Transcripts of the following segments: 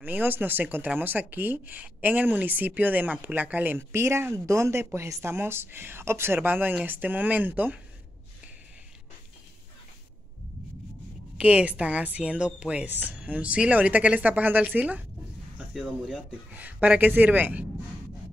Amigos, nos encontramos aquí en el municipio de Mapulaca, Lempira, donde pues estamos observando en este momento que están haciendo pues un silo. ¿Ahorita qué le está pasando al silo? Ácido muriático. ¿Para qué sirve?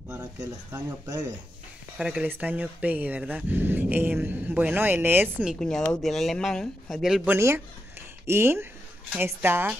Para que el estaño pegue. Para que el estaño pegue, ¿verdad? Eh, bueno, él es mi cuñado Audiel Alemán, Audiel Bonía, y está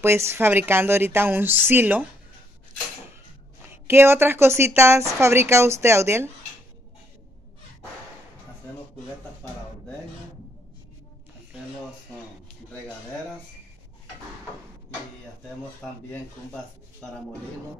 pues fabricando ahorita un silo. ¿Qué otras cositas fabrica usted, Audiel? Hacemos cubetas para ordeño, hacemos um, regaderas y hacemos también cumbas para molino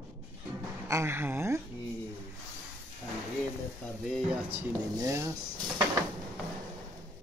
Ajá. y candiles, parrillas, chimeneas.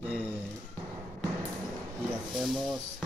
eh, y hacemos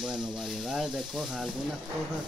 bueno variedades de cosas algunas cosas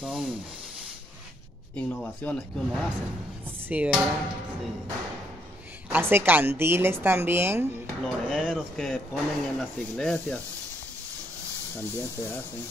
son innovaciones que uno hace Sí, ¿verdad? sí. Hace candiles también. Y floreros que ponen en las iglesias también se hacen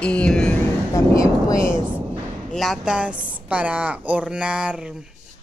Y mm, también pues latas para hornar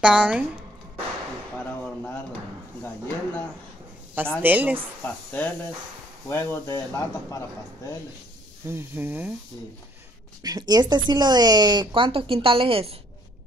pan. y para adornar galletas Pasteles. pasteles juegos de latas para pasteles sí. ¿Y este silo de cuántos quintales es?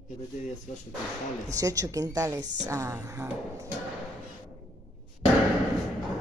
es de 18 quintales 18 quintales. Ajá.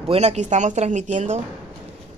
Bueno, aquí estamos transmitiendo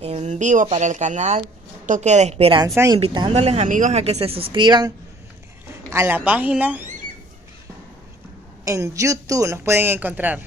en vivo para el canal Toque de Esperanza, invitándoles amigos a que se suscriban a la página en YouTube, nos pueden encontrar.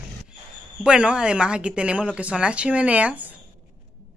Bueno, además aquí tenemos lo que son las chimeneas.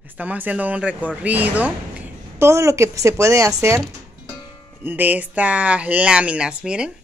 Estamos haciendo un recorrido. Todo lo que se puede hacer de estas láminas, miren.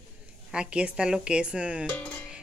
Aquí está lo que es... mm,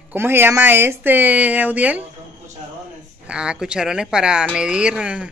¿Cómo se llama este, Audiel? cucharones Ah, cucharones para medir mm,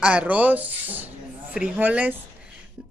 arroz, frijoles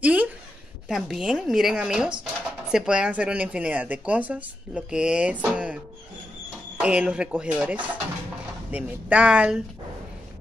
y también, miren amigos, se pueden hacer una infinidad de cosas, lo que es mm, eh, los recogedores de metal,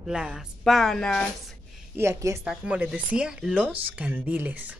las panas y aquí está, como les decía, los candiles,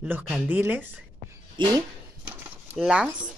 los candiles y las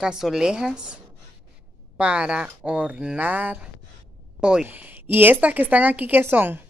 cazolejas para hornar pollo. ¿Y estas que están aquí qué son?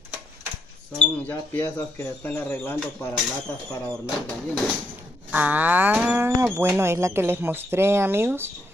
son ya piezas que están arreglando para latas para hornar gallinas Ah, bueno, es la que les mostré, amigos.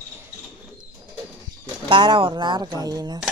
Para hornar gallinas.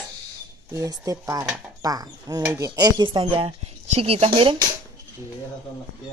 Y este para pan. Muy bien. Aquí están ya chiquitas, miren.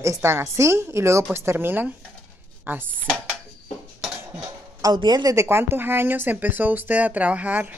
Están así y luego pues terminan así. Audiel, ¿desde cuántos años empezó usted a trabajar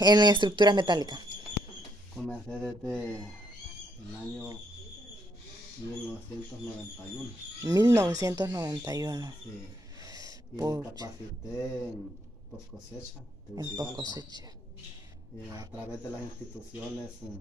en estructuras metálicas? Comencé desde el año 1991. 1991. Sí. Y Por- me capacité en post cosecha. En poco cosecha. Eh, a través de las instituciones eh,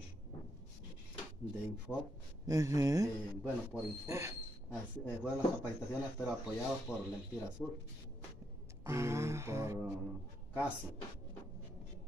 de Info. Eh, bueno, por Info. Eh, fueron las capacitaciones, pero apoyados por Lempira Sur. Y Ajá. por eh, CASI.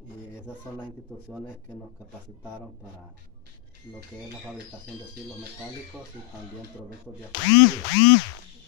Y esas son las instituciones que nos capacitaron para lo que es la fabricación de silos metálicos y también productos de.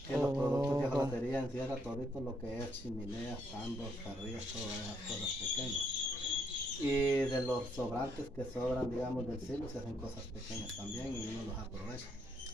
Que los productos de Oh. ajuatería encierra todo lo que es chimeneas, tambos, parrillas, todas esas cosas pequeñas. Y de los sobrantes que sobran, digamos, del silo, se hacen cosas pequeñas también y uno los aprovecha.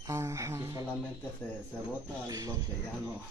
Ajá. Aquí solamente se, se bota lo que ya no,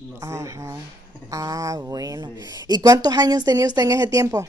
no sirve. Ajá. Ah, bueno. Sí. ¿Y cuántos años tenía usted en ese tiempo?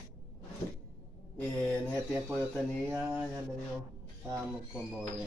Y en ese tiempo yo tenía, ya le digo, estábamos como de,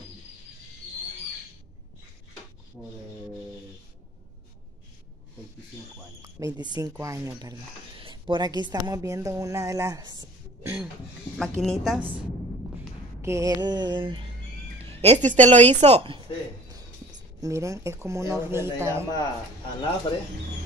como de 25 años. 25 años, ¿verdad? Por aquí estamos viendo una de las maquinitas que él... Este usted lo hizo. Sí, Miren, es como una se le hornita. ¿eh? llama alafre,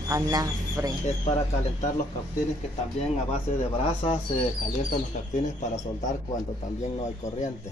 Anafre. es para calentar los captines que también a base de brasa se calientan los captines para soldar cuando también no hay corriente.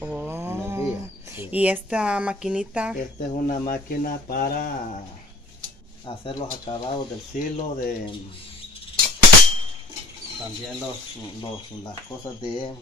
Oh. Energía, sí. Y esta maquinita, Esta es una máquina para hacer los acabados del silo, de también los, los, las cosas de...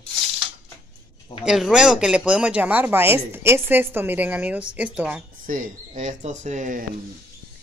El ruedo que le podemos llamar, va, es, es esto, miren amigos, esto va. Sí, esto se...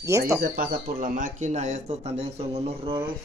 ¿Y esto? Ahí se pasa por la máquina, estos también son unos rodos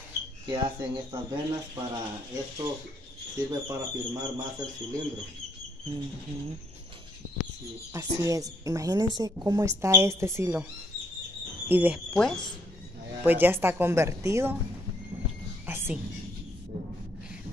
que hacen estas venas para, esto sirve para firmar más el cilindro. Así es, imagínense cómo está este silo. Y después, pues ya está convertido así.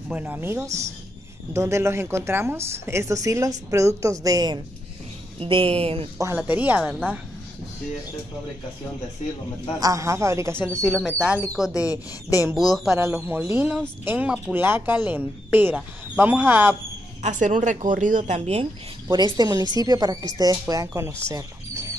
Bueno amigos, ¿dónde los encontramos? Estos hilos, productos de, de hojalatería, ¿verdad? Sí, es fabricación de silos metálicos. Ajá, fabricación de silos metálicos, de, de embudos para los molinos en Mapulaca, Lempera. Vamos a hacer un recorrido también por este municipio para que ustedes puedan conocerlo.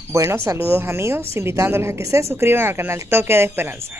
Bueno, saludos amigos, invitándoles a que se suscriban al canal Toque de Esperanza.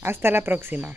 Hasta la próxima.